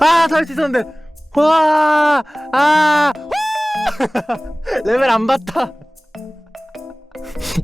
아, 살수 있었는데. 와, 아, 레벨 안 봤다.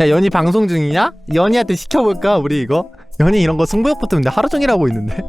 야, 연희 방송 중이냐? 연희한테 시켜볼까, 우리 이거? 연희 이런 거 승부욕 붙으면 하루 종일 하고 있는데.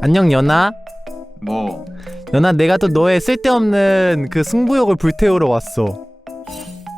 안녕, 연아. 뭐 연아, 내가 또 너의 쓸데없는 그 승부욕을 불태우러 왔어.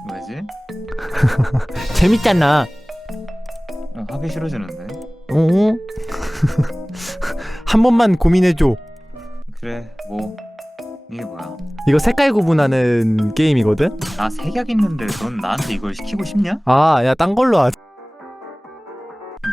뭐지? 재밌잖아. 어, 하기 싫어지는데. 어? 한 번만 고민해줘. 그래 뭐 이게 뭐야? 이거 색깔 구분하는 게임이거든? 나 색약 있는데 넌 나한테 이걸 시키고 싶냐? 아, 야, 딴 걸로 하자.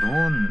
넌.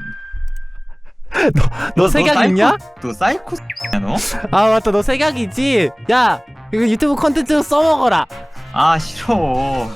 너 색약 사이코- 있냐? 너 사이코야 너? 아, 맞다. 너 색약이지? 야, 이거 유튜브 컨텐츠로 써먹어라. 아 싫어.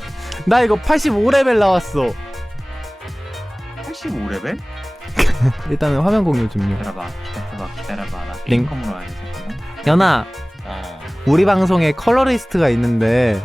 나 이거 85레벨 나왔어. 85레벨? 일단은 화면 공유 좀요. 기다려봐 기다려봐 기다려봐 나 링. 게임컴으로 와야지 잠깐만. 연아, 어. 우리 방송에 컬러리스트가 있는데,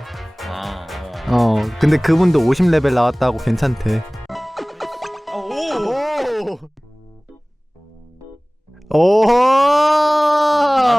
아, 어. 어, 근데 그분도 50레벨 나왔다고 괜찮대. 오. 오!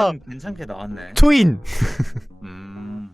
나름 괜찮게 나왔네. 초인! 음.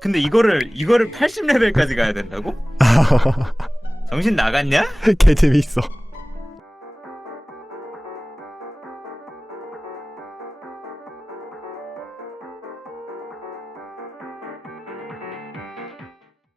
근데 이거를 이거를 80레벨까지 가야 된다고? 정신 나갔냐? 개 재밌어.